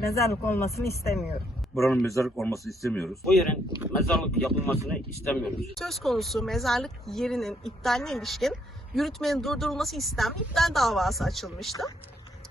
mezarlık olmasını istemiyorum. Buranın mezarlık olmasını istemiyoruz. Bu yerin mezarlık yapılmasını istemiyoruz. söz konusu mezarlık yerinin iptaline ilişkin yürütmenin durdurulması istenmiş iptal davası açılmıştı.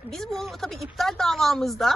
Biz bu tabii iptal davamızda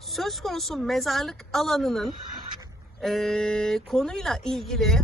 söz konusu mezarlık alanının eee, konuyla ilgili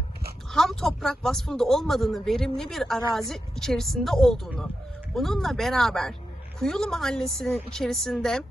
ham toprak vasfında olmadığını, verimli bir arazi içerisinde olduğunu, bununla beraber Kuyulu Mahallesi'nin içerisinde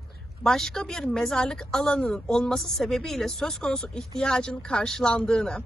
başka bir mezarlık alanının olması sebebiyle söz konusu ihtiyacın karşılandığını,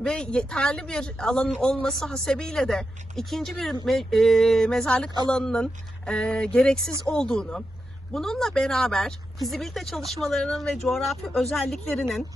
ve yeterli bir alanın olması hasebiyle de ikinci bir me- e, mezarlık alanının e, gereksiz olduğunu, bununla beraber fizibilite çalışmalarının ve coğrafi özelliklerinin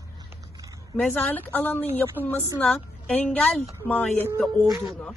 mezarlık alanının yapılmasına engel mahiyette olduğunu,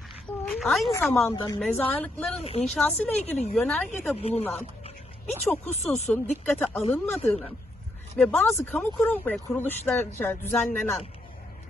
aynı zamanda mezarlıkların inşası ile ilgili yönergede bulunan birçok hususun dikkate alınmadığını ve bazı kamu kurum ve kuruluşlarca düzenlenen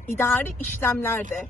idari işlemlerde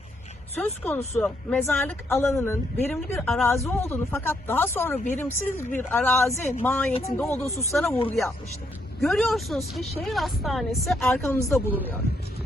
söz konusu mezarlık alanının verimli bir arazi olduğunu fakat daha sonra verimsiz bir arazi mahiyetinde olduğu hususlara vurgu yapmıştır. Görüyorsunuz ki şehir hastanesi arkamızda bulunuyor.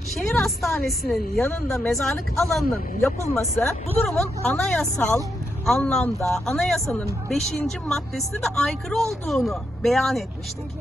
Şehir hastanesinin yanında mezarlık alanının yapılması bu durumun anayasal anlamda anayasanın 5. maddesine de aykırı olduğunu beyan etmiştik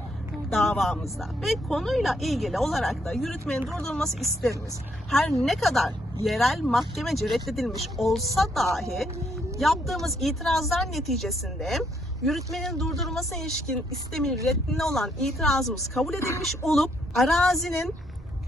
davamızda ve konuyla ilgili olarak da yürütmenin durdurulması istemimiz her ne kadar yerel mahkemece reddedilmiş olsa dahi yaptığımız itirazlar neticesinde yürütmenin durdurulmasına ilişkin istemin reddine olan itirazımız kabul edilmiş olup arazinin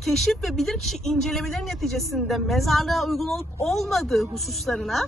keşif ve bilirkişi incelemeleri neticesinde mezarlığa uygun olup olmadığı hususlarına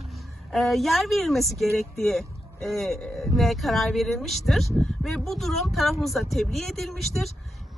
e, yer verilmesi gerektiği e, ne karar verilmiştir ve bu durum tarafımızda tebliğ edilmiştir.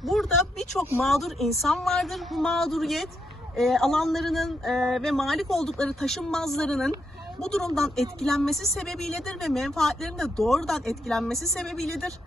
Burada birçok mağdur insan vardır. Bu mağduriyet e, alanlarının e, ve malik oldukları taşınmazlarının bu durumdan etkilenmesi sebebiyledir ve menfaatlerin de doğrudan etkilenmesi sebebiyledir.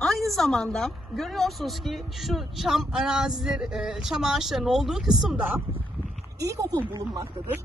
Aynı zamanda görüyorsunuz ki şu çam arazileri, çam ağaçlarının olduğu kısımda ilkokul bulunmaktadır.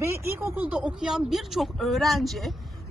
Ve ilkokulda okuyan birçok öğrenci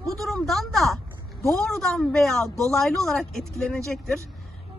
bu durumdan da doğrudan veya dolaylı olarak etkilenecektir.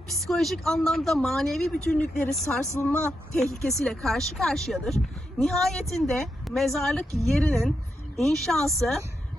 Psikolojik anlamda manevi bütünlükleri sarsılma tehlikesiyle karşı karşıyadır. Nihayetinde mezarlık yerinin inşası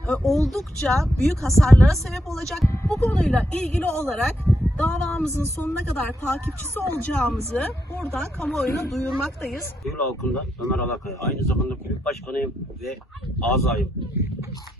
e, oldukça büyük hasarlara sebep olacak. Bu konuyla ilgili olarak davamızın sonuna kadar takipçisi olacağımızı buradan kamuoyuna duyurmaktayız. Kuyul halkından Ömer Alakaya. Aynı zamanda kulüp başkanıyım ve azayım.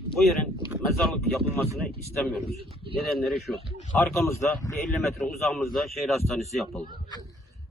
Bu yerin mezarlık yapılmasını istemiyoruz. Nedenleri şu. Arkamızda bir 50 metre uzağımızda şehir hastanesi yapıldı.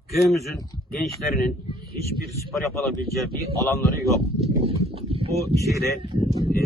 Köyümüzün gençlerinin hiçbir spor yapabileceği bir alanları yok. Bu şehre e,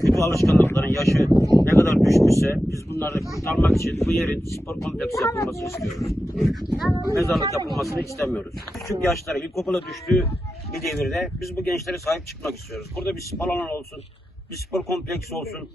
kötü alışkanlıkların yaşı ne kadar düşmüşse biz bunları kurtarmak için bu yerin spor kompleksi yapılmasını istiyoruz. Mezarlık yapılmasını istemiyoruz. Küçük yaşları ilkokula düştüğü bir devirde biz bu gençlere sahip çıkmak istiyoruz. Burada bir spor alanı olsun, bir spor kompleksi olsun.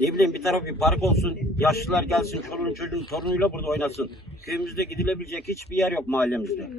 Ne bileyim bir taraf bir park olsun. Yaşlılar gelsin çoluğun çocuğun torunuyla burada oynasın. Köyümüzde gidilebilecek hiçbir yer yok mahallemizde.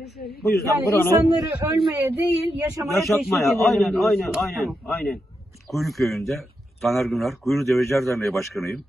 Bu yüzden Yani buranın insanları ölmeye değil, yaşamaya yaşatmaya teşvik edelim aynen diyorsunuz. aynen aynen Tamam. aynen. Kuyulu köyünde Taner Güner, Kuyulu Deveciler Derneği Başkanıyım.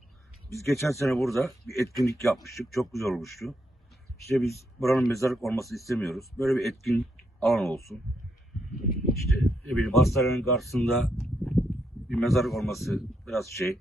Biz geçen sene burada bir etkinlik yapmıştık. Çok güzel olmuştu. İşte biz buranın mezarlık olmasını istemiyoruz. Böyle bir etkinlik alan olsun. İşte ne bileyim hastanenin karşısında bir mezarlık olması biraz şey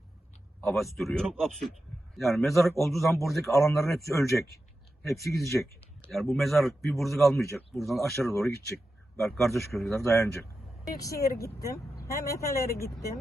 havas duruyor. Çok absürt. Yani mezarlık olduğu zaman buradaki alanların hepsi ölecek. Hepsi gidecek. Yani bu mezarlık bir burada kalmayacak. Buradan aşağı doğru gidecek. Belki kardeş kadar dayanacak. Büyükşehir'e gittim. Hem Efeler'e gittim.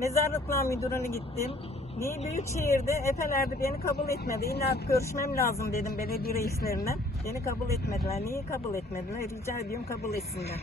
Mezarlıklar müdürünü gittim. Niye Büyükşehir'de Efeler'de beni kabul etmedi. İlla görüşmem lazım dedim belediye reislerine. Beni kabul etmediler. Niye kabul etmediler? Rica ediyorum kabul etsinler.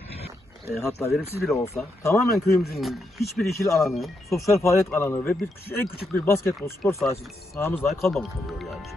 e, hatta verimsiz bile olsa tamamen köyümüzün hiçbir yeşil alanı, sosyal faaliyet alanı ve bir küçük, en küçük bir basketbol spor sahası, sahamız dahi kalmamış oluyor yani.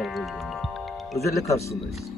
Olduğunda. Özellikle karşısındayız.